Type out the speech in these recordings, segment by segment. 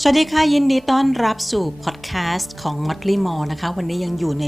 สวัสดีค่ะยินดีต้อนรับสู่พอด คสต์ของมั l ลี่มอนะคะ วันนี้ยังอยู่ใน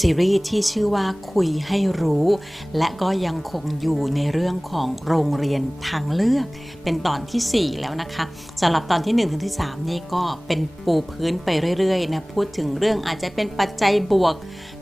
ซีรีส์ที่ชื่อว่าคุยให้รู้ และก็ยังคงอยู่ในเรื่องของโรงเรียนทางเลือก เป็นตอนทีสี่ 4 แล้วนะคะสำหรับตอนที่1ถึงที่3นี่ก็เป็นปูพื้นไปเรื่อยๆนะพูดถึงเรื่องอาจจะเป็นปัจจัยบวก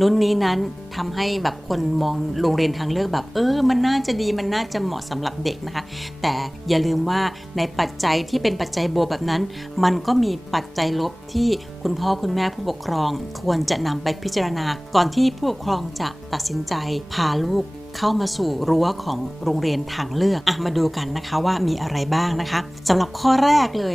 นู้นนี้นั้นทำให้แบบคนมองโรงเรียนทางเลือกแบบ เออ มันน่าจะดีมันน่าจะเหมาะสำหรับเด็กนะคะ แต่อย่าลืมว่าในปัจจัยที่เป็นปัจจัยบวกแบบนั้น มันก็มีปัจจัยลบที่คุณพ่อคุณแม่ผู้ปกครอง ควรจะนำไปพิจารณาก่อนที่ผู้ปกครองจะตัดสินใจพาลูก เข้ามาสู่รั้วของโรงเรียนทางเลือกอะมาดูกันนะคะว่ามีอะไรบ้างนะคะสำหรับข้อแรกเลย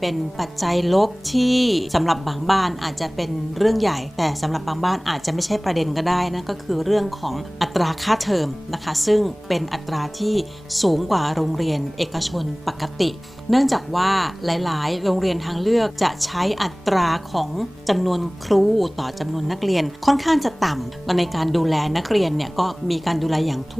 เป็นปัจจัยลบที่สำหรับบางบ้านอาจจะเป็นเรื่องใหญ่ แต่สำหรับบางบ้านอาจจะไม่ใช่ประเด็นก็ได้นั่นก็คือเรื่องของอัตราค่าเทอมนะคะ ซึ่งเป็นอัตราที่สูงกว่าโรงเรียนเอกชนปกติ เนื่องจากว่าหลาย ๆ โรงเรียนทางเลือกจะใช้อัตราของจำนวนครูต่อจำนวนนักเรียนค่อนข้างจะต่ำในการดูแลนักเรียนเนี่ยก็มีการดูแลอย่างทั่ว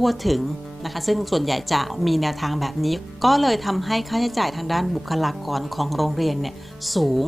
ถึง นะคะ ซึ่งส่วนใหญ่จะมีแนวทางแบบนี้ ก็เลยทำให้ค่าใช้จ่ายทางด้านบุคลากรของโรงเรียนเนี่ยสูง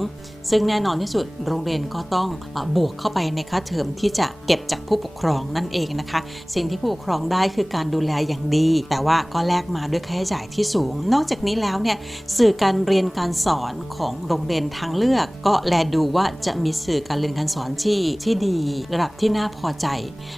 ซึ่งแน่นอนที่สุดโรงเรียนก็ต้องบวกเข้าไปในค่าเทอมที่จะเก็บจากผู้ปกครองนั่นเองนะคะ สิ่งที่ผู้ปกครองได้คือการดูแลอย่างดี แต่ว่าก็แลกมาด้วยค่าใช้จ่ายที่สูง นอกจากนี้แล้วเนี่ยสื่อการเรียนการสอนของโรงเรียนทางเลือก ก็แลดูว่าจะมีสื่อการเรียนการสอนที่ที่ดี ระดับที่น่าพอใจ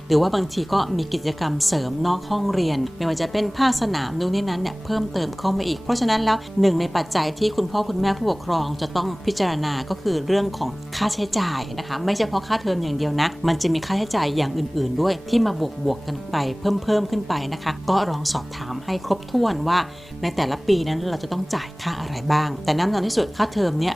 หรือว่าบางทีก็มีกิจกรรมเสริมนอกห้องเรียนไม่ว่าจะเป็นภาคสนามนู่นนี่นั้นเนี่ยเพิ่มเติมเข้ามาอีก เพราะฉะนั้นแล้วหนึ่งในปัจจัยที่คุณพ่อคุณแม่ผู้ปกครองจะต้องพิจารณาก็คือเรื่องของค่าใช้จ่ายนะคะไม่เฉพาะค่าเทอมอย่างเดียวนะ มันจะมีค่าใช้จ่ายอย่างอื่น ๆ ด้วยที่มาบวกบวกกันไปเพิ่มเพิ่มขึ้นไปนะคะ ก็ลองสอบถามให้ครบถ้วนว่า ในแต่ละปีนั้นเราจะต้องจ่ายค่าอะไรบ้าง แต่น้ำนอนที่สุดค่าเทอมเนี่ย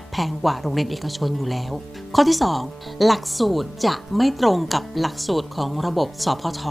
แพงกว่าโรงเรียนเอกชนอยู่แล้วข้อที่ 2 หลักสูตรจะไม่ตรงกับหลักสูตรของระบบสพท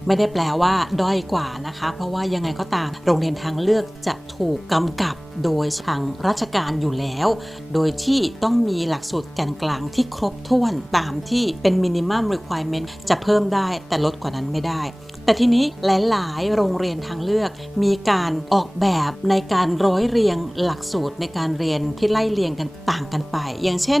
ไม่ได้แปลว่า ด้อยกว่านะคะ เพราะว่ายังไงก็ตาม โรงเรียนทางเลือกจะถูกกำกับโดยทางราชการอยู่แล้ว โดยที่ต้องมีหลักสูตรแกนกลางที่ครบถ้วนตามที่เป็น minimum requirement จะเพิ่มได้แต่ลดกว่านั้นไม่ได้ แต่ทีนี้หลายๆ โรงเรียนทางเลือก มีการออกแบบในการร้อยเรียงหลักสูตรในการเรียนที่ไล่เรียงกันต่างกันไป อย่างเช่น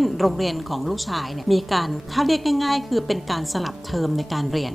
โรงเรียนของลูกชายเนี่ยมีการถ้าเรียกง่าย ๆ คือเป็นการสลับเทอมในการเรียน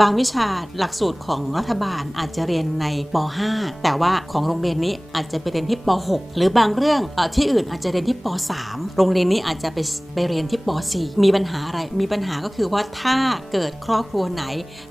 บางวิชาหลักสูตรของรัฐบาลอาจจะเรียนในป .5 แต่ว่าของโรงเรียนนี้อาจจะไปเรียนที่ป .6 หรือบางเรื่องอที่อื่นอาจจะเรียนที่ป .3 โรงเรียนนี้อาจจะไปไปเรียนที่ป .4 มีปัญหาอะไร มีปัญหาก็คือว่าถ้าเกิดครอบครัวไหน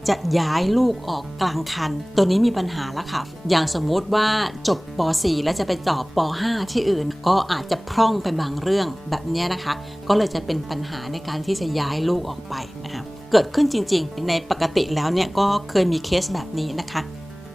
จะย้ายลูกออกกลางคัน ตัวนี้มีปัญหาแล้วค่ะ อย่างสมมุติว่าจบป .4 แล้วจะไปต่อป .5 ที่อื่น ก็อาจจะพร่องไปบางเรื่องแบบนี้นะคะ ก็เลยจะเป็นปัญหาในการที่จะย้ายลูกออกไปนะคะเกิดขึ้นจริง ๆ ในปกติแล้วเนี่ยก็เคยมีเคสแบบนี้นะคะ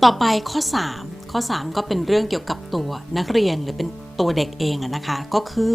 ต่อไปข้อ 3 ข้อ 3 ก็เป็นเรื่องเกี่ยวกับตัวนักเรียนหรือเป็นตัวเด็กเองนะคะ ก็คือ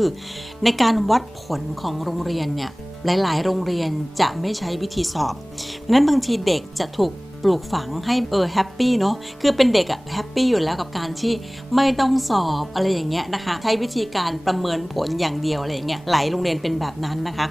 ในการวัดผลของโรงเรียนเนี่ยหลาย ๆ โรงเรียนจะไม่ใช้วิธีสอบ เพราะนั้นบางทีเด็กจะถูก ปลูกฝังให้เออแฮปปี้เนาะคือเป็นเด็กอะแฮปปี้อยู่แล้วกับการที่ไม่ต้องสอบอะไรอย่างเงี้ยนะคะ ใช้วิธีการประเมินผลอย่างเดียวอะไรอย่างเงี้ยหลายโรงเรียนเป็นแบบนั้นนะคะ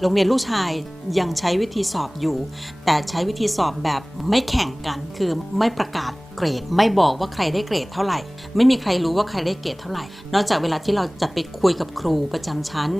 โรงเรียนลูกชายยังใช้วิธีสอบอยู่ แต่ใช้วิธีสอบแบบไม่แข่งกัน คือไม่ประกาศเกรด ไม่บอกว่าใครได้เกรดเท่าไหร่ ไม่มีใครรู้ว่าใครได้เกรดเท่าไหร่ นอกจากเวลาที่เราจะไปคุยกับครูประจำชั้น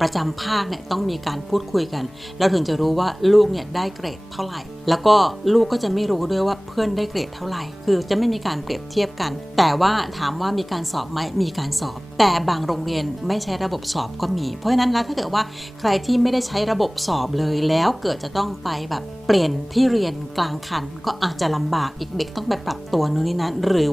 ประจำภาคเนี่ยต้องมีการพูดคุยกัน เราถึงจะรู้ว่าลูกเนี่ยได้เกรดเท่าไหร่ แล้วก็ลูกก็จะไม่รู้ด้วยว่าเพื่อนได้เกรดเท่าไหร่ คือจะไม่มีการเปรียบเทียบกัน แต่ว่าถามว่ามีการสอบไหมมีการสอบ แต่บางโรงเรียนไม่ใช้ระบบสอบก็มี เพราะฉะนั้นแล้วถ้าเกิดว่าใครที่ไม่ได้ใช้ระบบสอบเลยแล้วเกิดจะต้องไปแบบเปลี่ยนที่เรียนกลางคัน ก็อาจจะลำบากอีกเด็กต้องไปปรับตัวนู่นนี่นั้น หรือ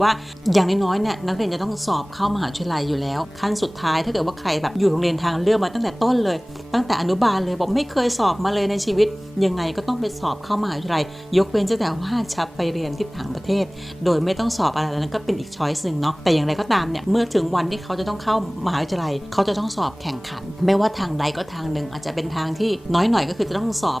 ว่าอย่างน้อยๆเนี่ยนักเรียนจะต้องสอบเข้ามหาวิทยาลัยอยู่แล้ว ขั้นสุดท้ายถ้าเกิดว่าใครแบบอยู่โรงเรียนทางเลือกมาตั้งแต่ต้นเลย ตั้งแต่อนุบาลเลยบอกไม่เคยสอบมาเลยในชีวิต ยังไงก็ต้องไปสอบเข้ามหาวิทยาลัย ยกเว้นแต่ว่าจะไปเรียนที่ต่างประเทศ โดยไม่ต้องสอบอะไรนั้นก็เป็นอีกช้อยส์หนึ่งเนาะแต่อย่างไรก็ตามเนี่ยเมื่อถึงวันที่เขาจะต้องเข้ามหาวิทยาลัยเขาจะต้องสอบแข่งขัน ไม่ว่าทางใดก็ทางหนึ่ง อาจจะเป็นทางที่น้อยหน่อยก็คือจะต้องสอบ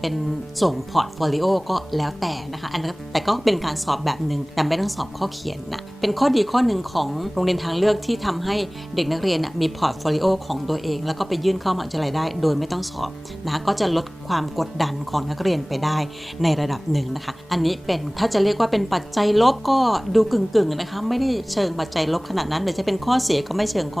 เป็นส่งพอร์ตโฟลิโอก็แล้วแต่นะคะอันนั้นแต่ก็เป็นการสอบแบบหนึ่งแต่ไม่ต้องสอบข้อเขียนนะเป็นข้อดีข้อหนึ่งของโรงเรียนทางเลือกที่ทำให้เด็กนักเรียนมีพอร์ตโฟลิโอของตัวเอง แล้วก็ไปยื่นเข้ามหาวิทยาลัยได้ โดยไม่ต้องสอบนะก็จะลดความกดดันของนักเรียนไปได้ในระดับหนึ่งนะคะ อันนี้เป็นถ้าจะเรียกว่าเป็นปัจจัยลบก็ดูกึ่งๆนะคะไม่ได้เชิงปัจจัยลบขนาดนั้นหรือจะเป็นข้อเสียก็ไม่เชิงข้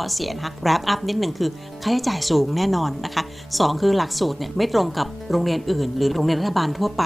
อเสียนะคะ wrap up นิดหนึ่งคือค่าใช้จ่ายสูงแน่นอนนะคะ 2 คือหลักสูตรเนี่ยไม่ตรงกับโรงเรียนอื่น หรือโรงเรียนรัฐบาลทั่วไป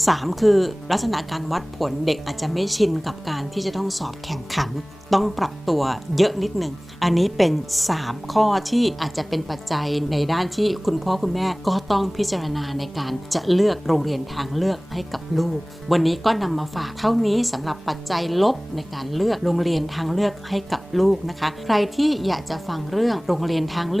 3 คือลักษณะการวัดผลเด็กอาจจะไม่ชินกับการที่จะต้องสอบแข่งขัน ต้องปรับตัวเยอะนิดนึง อันนี้เป็น 3 ข้อที่อาจจะเป็นปัจจัยในด้านที่คุณพ่อคุณแม่ก็ต้องพิจารณาในการจะเลือกโรงเรียนทางเลือกให้กับลูก วันนี้ก็นำมาฝากเท่านี้สำหรับปัจจัยลบในการเลือกโรงเรียนทางเลือกให้กับลูกนะคะ ใครที่อยากจะฟังเรื่องโรงเรียนทางเ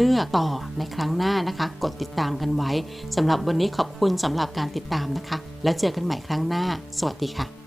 ลือกต่อในครั้งหน้านะคะ กดติดตามกันไว้สำหรับวันนี้ขอบคุณสำหรับการติดตามนะคะ แล้วจอกันใหม่ครั้งหน้า สวัสดีค่ะ